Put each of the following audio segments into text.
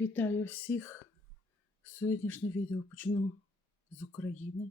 Вітаю всіх. Сьогоднішнє відео почну з України.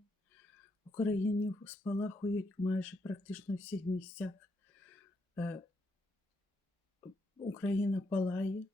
В Україні спалахують майже практично всіх місцях. Е, Україна палає.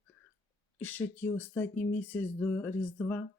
І ще ті останні місяць до Різдва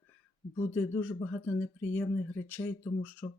буде дуже багато неприємних речей, тому що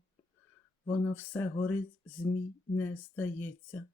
воно все горить, змій не здається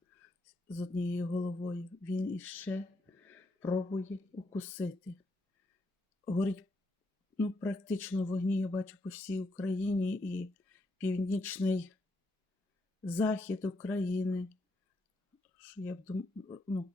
з однією головою. Він іще пробує укусити. Горить ну, практично вогні, я бачу по всій Україні і північний захід України, що я б дум... ну,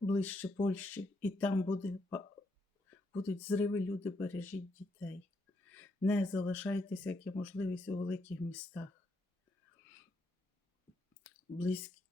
ближче Польщі, і там буде, будуть зриви, люди, бережіть дітей. Не залишайтеся, як є можливість у великих містах. Близький,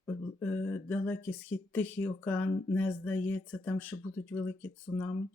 е, далекий схід, Тихий океан не здається, там ще будуть великі цунамі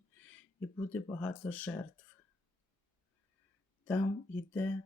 і буде багато жертв. Там йде,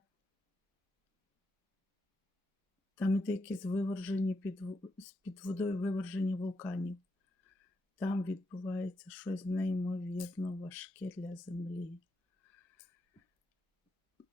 там іде якісь вивержені під, під водою вивержені вулканів. Там відбувається щось неймовірно важке для землі.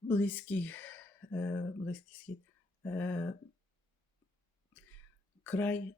Близький, е, близький схід. Е, край,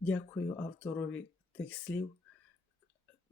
дякую авторові тих слів.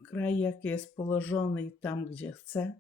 Край, як є сположений там, де chce,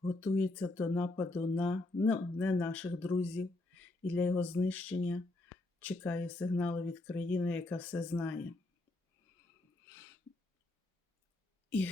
готується до нападу на ну, не наших друзів, і для його знищення чекає сигналу від країни, яка все знає. І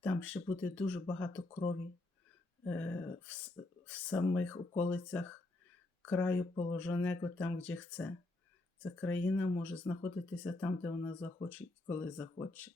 там ще буде дуже багато крові е, в, в самих околицях краю положеного, там, де chce. Ця країна може знаходитися там, де вона захоче і коли захоче.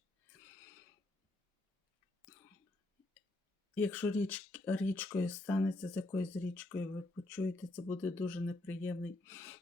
Якщо річ, річкою станеться з якоюсь річкою, ви почуєте, це буде дуже неприємний,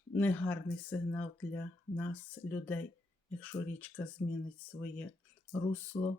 негарний сигнал для нас, людей, якщо річка змінить своє русло,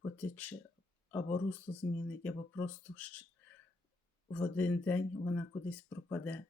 потече, або русло змінить, або просто в один день вона кудись пропаде.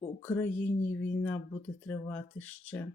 В Україні війна буде тривати ще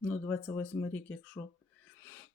ну, 28 рік, якщо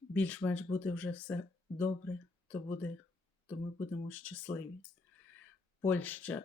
більш-менш буде вже все добре, то, буде, то ми будемо щасливі. Польща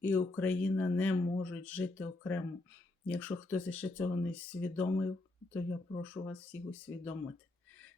і, Україна не можуть жити окремо. Якщо хтось ще цього не усвідомив, то я прошу вас всіх усвідомити.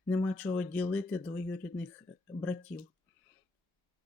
Нема чого ділити двоюрідних е, братів.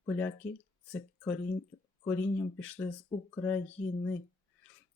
Поляки це корінь, корінням пішли з України.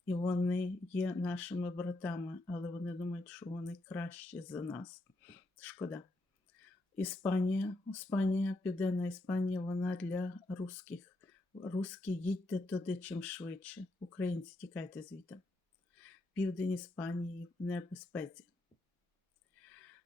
І вони є нашими братами, але вони думають, що вони кращі за нас. Шкода. Іспанія, Іспанія, Південна Іспанія, вона для русських. Русські їдьте туди чим швидше. Українці, тікайте звідти. Південь Іспанії в небезпеці.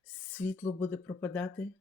Світло буде пропадати,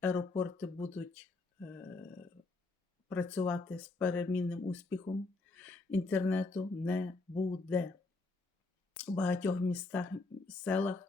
аеропорти будуть е, працювати з перемінним успіхом. Інтернету не буде. У багатьох містах, селах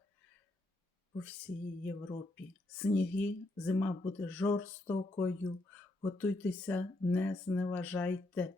по всій Європі. Сніги, зима буде жорстокою. Готуйтеся, не зневажайте.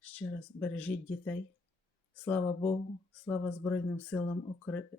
Ще раз бережіть дітей. Слава Богу, слава Збройним силам Укра-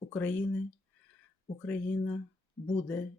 України. Україна буде,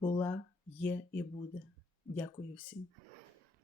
була, є і буде. Дякую всім.